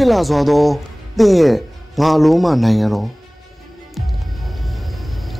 စ်လာစွာသောတင့်ရဲ့ငါလုံးမနိုင်ငံတော်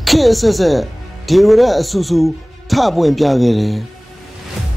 ခေတ်အဆက်ဆက်ဒီဝရအဆူဆူထပွင့်ပြခဲ့တယ်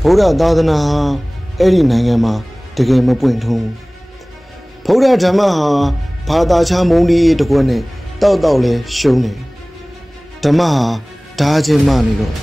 ဗုဒ္ဓသာသနာဟာအဲ့ဒီနိုင်ငံမှာတကယ်မပွင့်ထုံးဗုဒ္ဓဓမ္မဟာဘာသာခြားမုန်းဒီတကွက်နဲ့တောက်တောက်လဲရှုံးတယ်ဓမ္မဟာဓာချင်းမနေတော့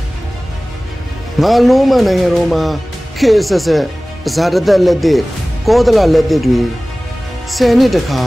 ငါလုံးမနိုင်ငံတော်မှာခေတ်အဆက်ဆက်ဇာတသက်လက်တဲ့ကောသလလက်တဲ့တွေ ဆယ်နှစ်တခါ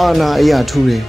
အာနာအရာထူးတယ်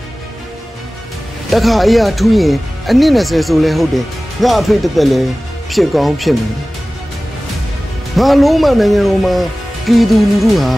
တခါအရာထူးရင်အနည်း20ဆိုလဲဟုတ်တယ်ငါအဖေတသက်လဲဖြစ်ကောင်းဖြစ်မယ်ငါလုံးမနိုင်ငံတော်မှာပြည်သူလူထုဟာ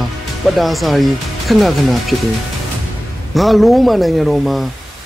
ပတာစာရီခဏခဏဖြစ်တယ်ငါလုံးမနိုင်ငံတော်မှာ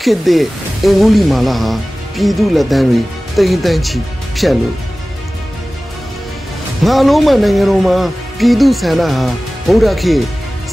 ခေတ်တဲ့အင်္ဂုလိမာလာဟာပြည်သူလက်တန်းတွေတိမ်တန်းချီဖြတ်လို့ငါလုံးမနိုင်ငံတော်မှာပြည်သူဆန္ဒဟာဗုဒ္ဓခေတ်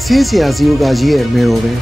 ဆေးဆရာဇီယိုကကြီးရဲ့မေတော်ပဲ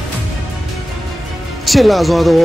ချစ်လာစွာသော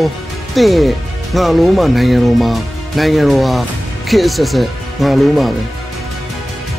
တင့်ရဲ့ငါလုံးမနိုင်ငံတော်မှာနိုင်ငံတော်ဟာခေတ်အဆက်ဆက်ငါလုံးမပဲ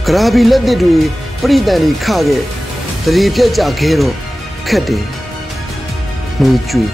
ဂရာဘီလက်တစ်တွေပြိတန်တွေခခဲ့တတိပြက်ကြခဲတော့ခက်တယ်နှွေးကြွေ